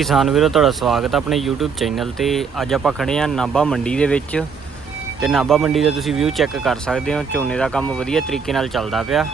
ਕਿਸਾਨ ਵੀਰੋ, ਤੁਹਾਡਾ ਸਵਾਗਤ ਹੈ ਆਪਣੇ YouTube ਚੈਨਲ ਤੇ। ਅੱਜ ਆਪਾਂ ਖੜੇ ਹਾਂ ਨਾਭਾ ਮੰਡੀ ਦੇ ਵਿੱਚ। ਤੇ ਨਾਭਾ ਮੰਡੀ ਦਾ ਤੁਸੀਂ ਵਿਊ ਚੈੱਕ ਕਰ ਸਕਦੇ ਹੋ। ਝੋਨੇ ਦਾ ਕੰਮ ਵਧੀਆ ਤਰੀਕੇ ਨਾਲ ਚੱਲਦਾ ਪਿਆ।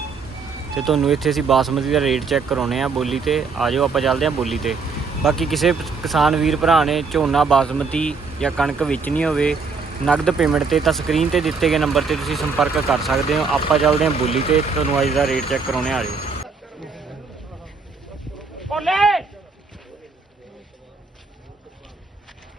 ਤੇ ਤੁਹਾਨੂੰ ਇੱਥੇ ਅਸੀਂ ਬਾਸਮਤੀ ਦਾ ਰੇਟ ਚੈੱਕ ਕਰਾਉਣੇ ਆ ਬੋਲੀ ਤੇ। ਆਜੋ ਆਪਾਂ ਚੱਲਦੇ ਹਾਂ ਬੋਲੀ ਤੇ। ਬਾਕੀ ਕਿਸੇ ਕਿਸਾਨ ਵੀਰ ਭਰਾ ਨੇ ਝੋਨਾ, ਬਾਸਮਤੀ ਜਾਂ ਕਣਕ ਵੇਚਣੀ ਹੋਵੇ, ਨਗਦ ਪੇਮੈਂਟ ਤੇ ਤਾਂ ਸਕਰੀਨ ਤੇ ਦਿੱਤੇ ਗਏ ਨੰਬਰ ਤੇ ਤੁਸੀਂ ਸੰਪਰਕ ਕਰ ਸਕਦੇ ਹੋ। ਆਪਾਂ ਚੱਲਦੇ ਹਾਂ ਬੋਲੀ ਤੇ। ਤੁਹਾਨੂੰ ਅੱਜ ਦਾ ਰੇਟ ਚੈੱਕ ਕਰਾਉਣੇ ਆ ਜਾਓ।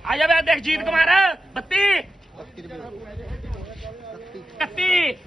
ਆ ਜਾ ਵੇ ਦੇਖ ਜੀਤ ਕੁਮਾਰ 32 31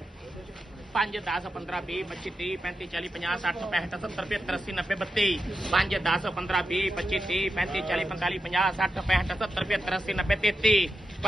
5 10 15 20 25 30 35 40 50 60 65 70 75 80 90 32 5 10 15 20 25 30 35 40 45 50 60 65 70 75 80 90 33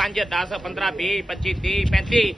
5 10 15 20 25 30 35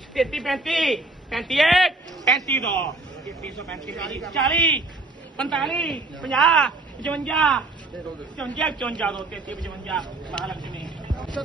35 35 35 40 45 50 55 54 54 ਦੋ 33 55 ਮਹਾਲక్ష్ਮੀ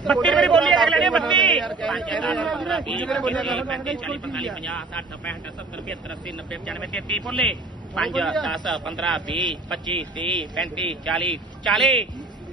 ਬੱਤੀ ਮੇਰੀ ਬੋਲੀ ਅਗਲੇ ਨੇ ਬੱਤੀ। 5 10 15 20 25 30 40 45 50 60 65 70 75 80 90 95 33 ਬੋਲੇ। 5 10 15 20 25 30 35 40 40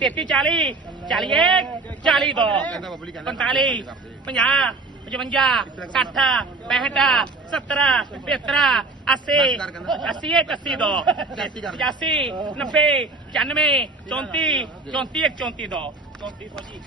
33 40 41 40 ਦੋ। 45 50 55 60 65 70 75 80 80 81 ਦੋ। 85 90 95 34 34 34 ਦੋ। 34 ਸੌ ਜੀ।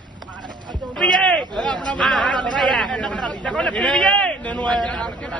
ਪੀਏ। ਆਪਣਾ ਦੇਖੋ ਨਾ ਪੀਏ। ਮੈਨੂੰ ਹਟਰ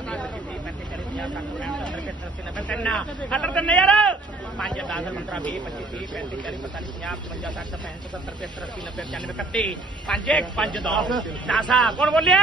ਕੌਣ ਬੋਲਿਆ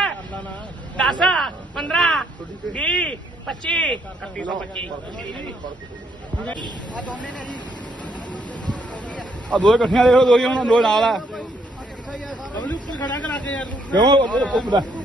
10 15 20 25 3125 ਆ ਦੋ ਇਕੱਠੀਆਂ ਦੇਖੋ, ਦੋ ਹੀ ਹੁਣ, ਦੋ ਨਾਲ ਆ। ਕਿਉਂ?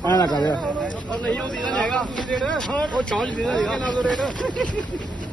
ਐ ਨਾ ਕਰ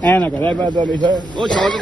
ਐ ਨਾ ਕਰ ਯਾਰ ਦੋ ਲਿਖ ਉਹ ਛੋਜ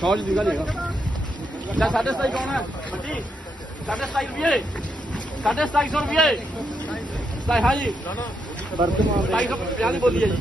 ਛੋਜ ਦੀ ਗੱਲ ਹੈਗਾ ਲੈ ਸਾਢੇ ਸਤਾਈ ਕੌਣ ਹੈ ਬੱਟੀ ਸਾਢੇ ਸਤਾਈ ਰੁਪਏ ਸਾਢੇ ਸਤਾਈ ਸੌ ਰੁਪਏ ਸਤਾਈ ਹਾਂ ਜੀ ਵਰਤਮਾਨ ਸਤਾਈ ਸੌ ਪੰਜਾਹ ਦੀ ਬੋਲੀ ਹੈ ਜੀ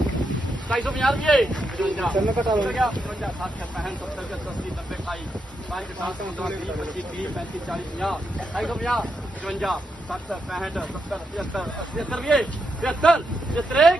250 ਰੁਪਏ। 55 ਤੈਨੂੰ ਘਟਾ ਲਓ। 55 65 70 80 90 22 22 25 25 25 40 50 250 55 60 65 70 75 75 ਰੁਪਏ। 73 73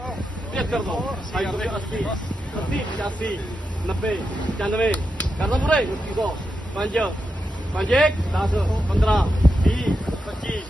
80 80 85 90 95 ਕਰ ਦੋ ਪੂਰੇ? 2500 5 5 1 10 15 20 25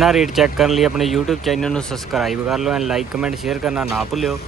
ਇਹਨਾਂ ਰੇਟ ਚੈੱਕ ਕਰਨ ਲਈ ਆਪਣੇ YouTube ਚੈਨਲ ਨੂੰ ਸਬਸਕ੍ਰਾਈਬ ਕਰ ਲਓ ਐਂਡ ਲਾਈਕ ਕਮੈਂਟ ਸ਼ੇਅਰ ਕਰਨਾ ਨਾ ਭੁੱਲਿਓ।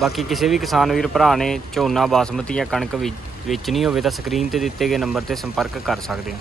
ਬਾਕੀ ਕਿਸੇ ਵੀ ਕਿਸਾਨ ਵੀਰ, ਭਰਾ ਨੇ ਝੋਨਾ, ਬਾਸਮਤੀ ਜਾਂ ਕਣਕ ਵੀ ਵੇਚਣੀ ਹੋਵੇ ਤਾਂ ਸਕਰੀਨ ਤੇ ਦਿੱਤੇ ਗਏ ਨੰਬਰ ਤੇ ਸੰਪਰਕ ਕਰ ਸਕਦੇ ਹੋ।